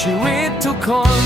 ชีวิตทุกคน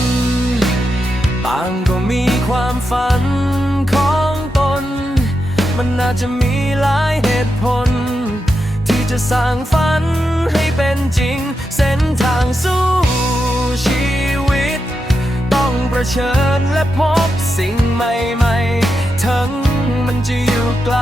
ต่างก็มีความฝันของตน มันน่าจะมีหลายเหตุผล ที่จะสร้างฝันให้เป็นจริง เส้นทางสู้ชีวิต ต้องประเชิญและพบสิ่งใหม่ๆ ทั้งมันจะอยู่ไกล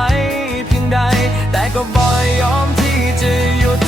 เพียงใด แต่ก็บ่ยอมที่จะหยุด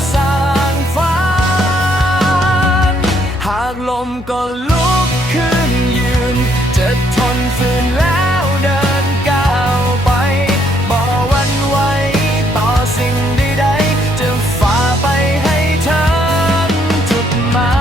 ก็ลุกขึ้นยืน จะทนฝืนแล้วเดินก้าวไป บ่วันไหวต่อสิ่งใดๆจะฝ่าไปให้ถึงจุดหมา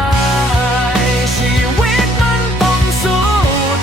ย ชีวิตมันต้องสู้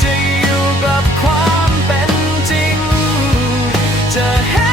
จะอยู่กับความเป็นจริง จะเห็น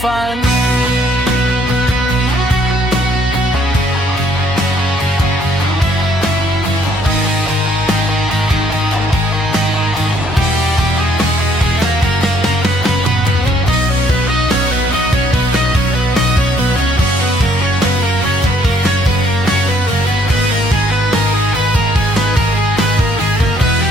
ค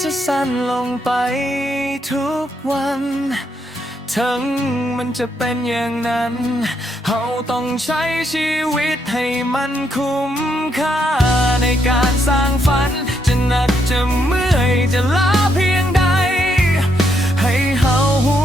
จะสั้นลงไปทุกวัน ถึงมันจะเป็นอย่างนั้น เราต้องใช้ชีวิตให้มันคุ้มค่า ในการสร้างฝัน จะหนักจะเมื่อยจะล้าเพียงใด ให้เฮาหู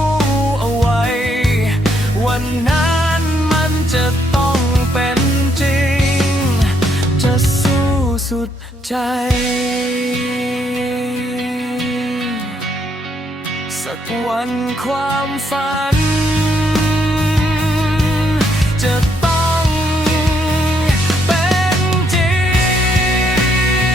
เอาไว้ วันนั้นมันจะต้องเป็นจริง จะสู้สุดใจ วันความฝัน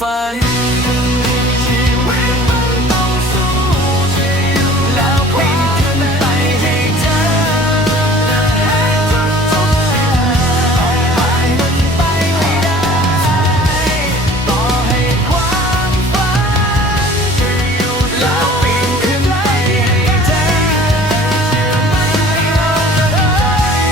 ฝัน